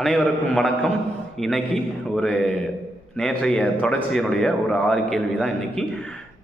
அனைவருக்கும் வணக்கம். இன்னைக்கு ஒரு நேற்றைய தொடர்ச்சியினுடைய ஒரு ஆறு கேள்வி தான் இன்னைக்கு.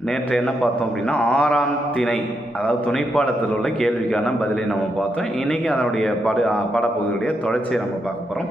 நேற்று என்ன பார்த்தோம் அப்படின்னா ஆறாம் திணை அதாவது துணைப்பாடத்தில் உள்ள கேள்விக்கான பதிலை நம்ம பார்த்தோம். இன்னைக்கு அதனுடைய பட பாடப்பகுதியுடைய தொடர்ச்சியை நம்ம பார்க்க போகிறோம்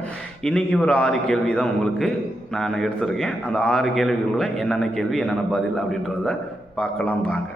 இன்னைக்கு ஒரு ஆறு கேள்வி தான் உங்களுக்கு நான் எடுத்திருக்கேன். அந்த ஆறு கேள்விகளில் என்னென்ன கேள்வி என்னென்ன பதில் அப்படின்றத பார்க்கலாம் வாங்க.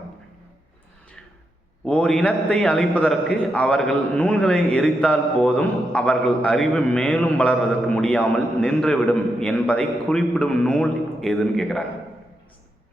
ஓர் இனத்தை அழிப்பதற்கு அவர்கள் நூல்களை எரித்தால் போதும் அவர்கள் அறிவு மேலும் வளர்வதற்கு முடியாமல் நின்றுவிடும் என்பதை குறிப்பிடும் நூல் எதுன்னு கேட்குறாங்க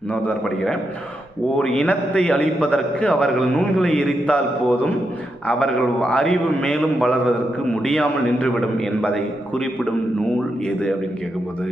இன்னொரு படிக்கிறேன். ஓர் இனத்தை அழிப்பதற்கு அவர்கள் நூல்களை எரித்தால் போதும் அவர்கள் அறிவு மேலும் வளர்வதற்கு முடியாமல் நின்றுவிடும் என்பதை குறிப்பிடும் நூல் எது அப்படின்னு கேட்கும்போது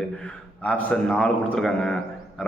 ஆப்ஷன் நாலு கொடுத்துருக்காங்க.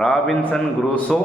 ராபின்சன் குரூசோ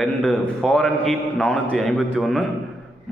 ரெண்டு ஃபாரன் ஹீட் நானூற்றி ஐம்பத்தி ஒன்று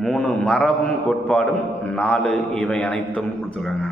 மூணு மரபும் கோட்பாடும் நாலு இவை அனைத்தும் கொடுத்துருக்காங்க.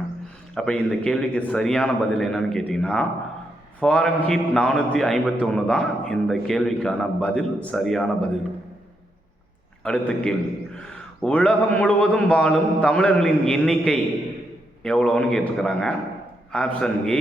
அப்போ இந்த கேள்விக்கு சரியான பதில் என்னன்னு கேட்டிங்கன்னா ஃபாரன் ஹீட் நானூற்றி ஐம்பத்தி ஒன்று தான் இந்த கேள்விக்கான பதில் சரியான பதில். அடுத்த கேள்வி. உலகம் முழுவதும் வாழும் தமிழர்களின் எண்ணிக்கை எவ்வளோன்னு கேட்டிருக்கிறாங்க. ஆப்ஷன் ஏ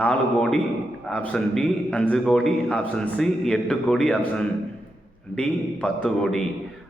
நாலு கோடி. ஆப்ஷன் பி அஞ்சு கோடி. ஆப்ஷன் சி எட்டு கோடி. ஆப்ஷன் டி பத்து கோடி.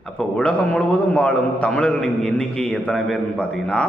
அப்போ உலகம் முழுவதும் வாழும் தமிழர்களின் எண்ணிக்கை எத்தனை பேர்னு பார்த்தீங்கன்னா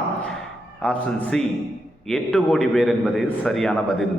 ஆப்ஷன் சி எட்டு கோடி பேர் என்பது சரியான பதில்.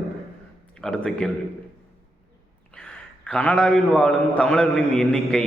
அடுத்த கேள்வி. கனடாவில் வாழும் தமிழர்களின் எண்ணிக்கை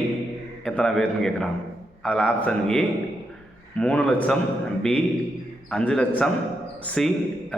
எத்தனை பேர்னு கேட்குறாங்க. அதில் ஆப்ஷன் ஏ மூணு லட்சம் பி அஞ்சு லட்சம் சி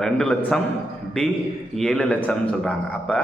ரெண்டு லட்சம் டி ஏழு லட்சம்னு சொல்கிறாங்க அப்போ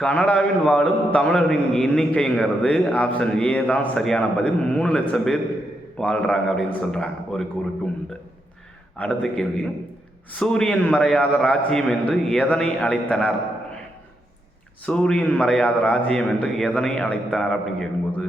கனடாவில் வாழும் தமிழர்களின் எண்ணிக்கைங்கிறது ஆப்ஷன் ஏ தான் சரியான பதில். மூணு லட்சம் பேர் வாழ்கிறாங்க அப்படின்னு சொல்கிறாங்க ஒரு குறிப்பு உண்டு. அடுத்த கேள்வி. சூரியன் மறையாத ராஜ்யம் என்று எதனை அழைத்தனர்? சூரியன் மறையாத ராஜ்யம் என்று எதனை அழைத்தனர் அப்படின்னு கேட்கும்போது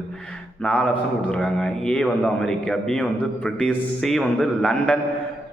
நாலு ஆப்ஷன் கொடுத்துருக்காங்க. ஏ வந்து அமெரிக்கா பி வந்து பிரிட்டிஷ் சி வந்து லண்டன்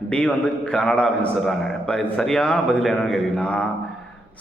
டி வந்து கனடா அப்படின்னு சொல்கிறாங்க இப்போ இது சரியான பதில் என்னன்னு கேட்டிங்கன்னா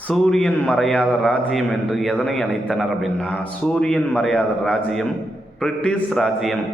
சூரியன் மறையாத ராஜ்யம் என்று எதனை அழைத்தனர் அப்படின்னா சூரியன் மறையாத ராஜ்யம் பிரிட்டிஷ் ராஜ்யம்.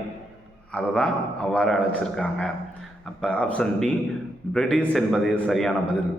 அதை தான் அவ்வாறு அழைச்சிருக்காங்க. அப்போ ஆப்ஷன் பி பிரிட்டிஷ் என்பது சரியான பதில்.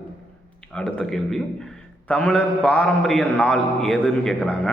அடுத்த கேள்வி தமிழர் பாரம்பரிய நாள் எதுன்னு கேட்குறாங்க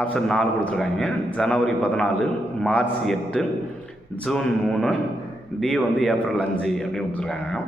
ஆப்ஷன் நாலு கொடுத்துருக்காங்க. ஜனவரி பதினாலு மார்ச் எட்டு ஜூன் மூணு டி வந்து ஏப்ரல் அஞ்சு அப்படின்னு கொடுத்துருக்காங்க.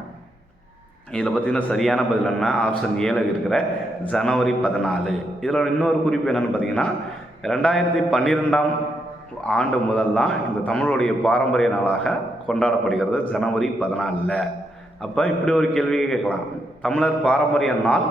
இதில் பார்த்தீங்கன்னா சரியான பதில் என்ன? ஆப்ஷன் ஏழு இருக்கிற ஜனவரி பதினாலு. இதில் இன்னொரு குறிப்பு என்னென்னு பார்த்தீங்கன்னா ரெண்டாயிரத்தி பன்னிரெண்டாம் ஆண்டு முதல் தான் இந்த தமிழுடைய பாரம்பரிய நாளாக கொண்டாடப்படுகிறது ஜனவரி பதினாலில். அப்போ இப்படி ஒரு கேள்வியை கேட்கலாம். தமிழர் பாரம்பரிய நாள்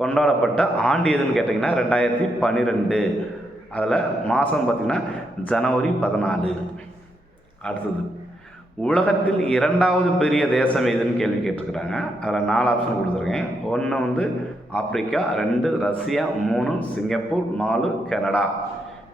கொண்டாடப்பட்ட ஆண்டு எதுன்னு கேட்டிங்கன்னா ரெண்டாயிரத்தி பன்னிரெண்டு. அதில் மாதம் பார்த்திங்கன்னா ஜனவரி பதினாலு. அடுத்தது. உலகத்தில் இரண்டாவது பெரிய தேசம் எதுன்னு கேள்வி கேட்டிருக்கிறாங்க. அதில் நாலு ஆப்ஷன் கொடுத்துருக்கேன். ஒன்று வந்து ஆப்பிரிக்கா ரெண்டு ரஷ்யா மூணு சிங்கப்பூர் நாலு கனடா.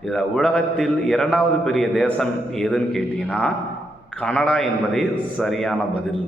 இதில் உலகத்தில் இரண்டாவது பெரிய தேசம் எதுன்னு கேட்டிங்கன்னா கனடா என்பதே சரியான பதில்.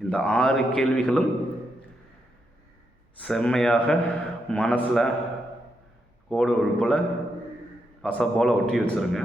இந்த ஆறு கேள்விகளும் செம்மையாக மனசில் கோடு உழுப்பில் பசை போல் ஒட்டி வச்சுருங்க.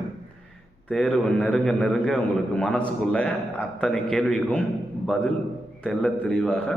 தேர்வு நெருங்க நெருங்க உங்களுக்கு மனசுக்குள்ளே அத்தனை கேள்விக்கும் பதில் தெல்ல தெளிவாக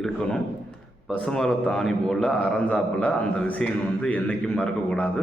இருக்கணும். பசுமரத்தாணி போல் அறஞ்சாப்பில் அந்த விஷயம் வந்து என்றைக்கும் மறக்கக்கூடாது.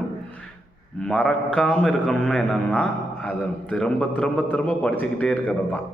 மறக்காமல் இருக்கணும்னா என்னென்னா அதை திரும்ப திரும்ப திரும்ப படிச்சுக்கிட்டே இருக்கிறது தான்.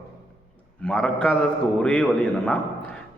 மறக்காததுக்கு ஒரே வழி என்னென்னா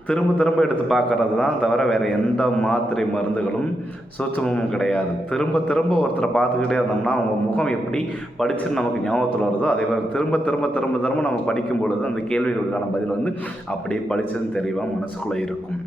திரும்ப திரும்ப எடுத்து பார்க்கறது தான் தவிர வேறு எந்த மாத்திரை மருந்துகளும் சூட்சமும் கிடையாது. திரும்ப திரும்ப ஒருத்தரை பார்த்துக்கிட்டே இருந்தோம்னா அவங்க முகம் எப்படி படிச்சுன்னு நமக்கு ஞாபகத்தில் வருதோ அதே மாதிரி திரும்ப திரும்ப திரும்ப திரும்ப நம்ம படிக்கும் பொழுது அந்த கேள்விகளுக்கான பதில் வந்து அப்படியே படித்ததுன்னு தெளிவாக மனசுக்குள்ளே இருக்கும்.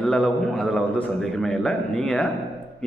எல்லளவும் அதில் வந்து சந்தேகமே இல்லை. நீங்கள்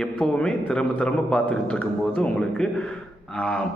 எப்போவுமே திரும்ப திரும்ப பார்த்துக்கிட்டு இருக்கும்போது உங்களுக்கு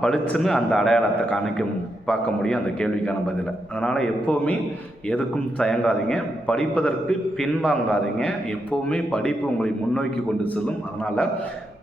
படிச்சுன்னு அந்த அடையாளத்தை காணிக்க பார்க்க முடியும் அந்த கேள்விக்கான பதிலை. அதனால் எப்போவுமே எதுக்கும் தயங்காதீங்க. படிப்பதற்கு பின்வாங்காதீங்க. எப்போவுமே படிப்பு உங்களை முன்னோக்கி கொண்டு செல்லும். அதனால்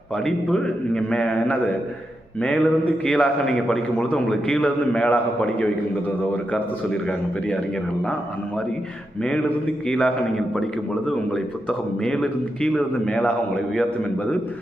படிப்பு நீங்கள் மே என்னது? மேலிருந்து கீழாக நீங்கள் படிக்கும் பொழுது உங்களுக்கு கீழேருந்து மேலாக படிக்க வைக்குங்கிறத ஒரு கருத்து சொல்லியிருக்காங்க பெரிய அறிஞர்கள்லாம். அந்த மாதிரி மேலிருந்து கீழாக நீங்கள் படிக்கும் பொழுது உங்களை புத்தகம் மேலிருந்து கீழிருந்து மேலாக உங்களை உயர்த்தும் என்பது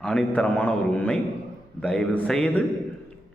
ஆணித்தரமான ஒரு உண்மை. தயவு செய்து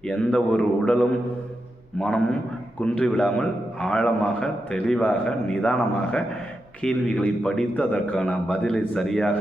எந்த ஒரு உடலும் மனமும் குன்றி விடாமல் ஆழமாக தெளிவாக நிதானமாக கேள்விகளை படித்து அதற்கான பதிலை சரியாக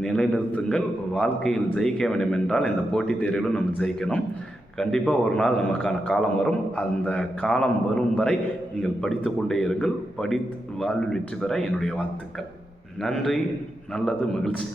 நிலைநிறுத்துங்கள். வாழ்க்கையில் ஜெயிக்க வேண்டும் என்றால் இந்த போட்டித் தேர்விலும் நம்ம ஜெயிக்கணும். கண்டிப்பாக ஒரு நாள் நமக்கான காலம் வரும். அந்த காலம் வரும் வரை நீங்கள் படித்து கொண்டே இருங்கள். படித்து வாழ்வில் வெற்றி பெற என்னுடைய வாழ்த்துக்கள். நன்றி. நல்லது மகிழ்ச்சி.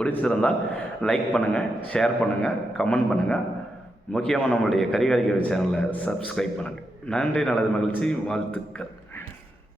பிடிச்சிருந்தால் லைக் பண்ணுங்கள் ஷேர் பண்ணுங்கள் கமெண்ட் பண்ணுங்கள் முக்கியமாக நம்மளுடைய கரிகாரிகள் சேனலை சப்ஸ்கிரைப் பண்ணுங்கள் நன்றி நல்லது மகிழ்ச்சி வாழ்த்துக்கள்.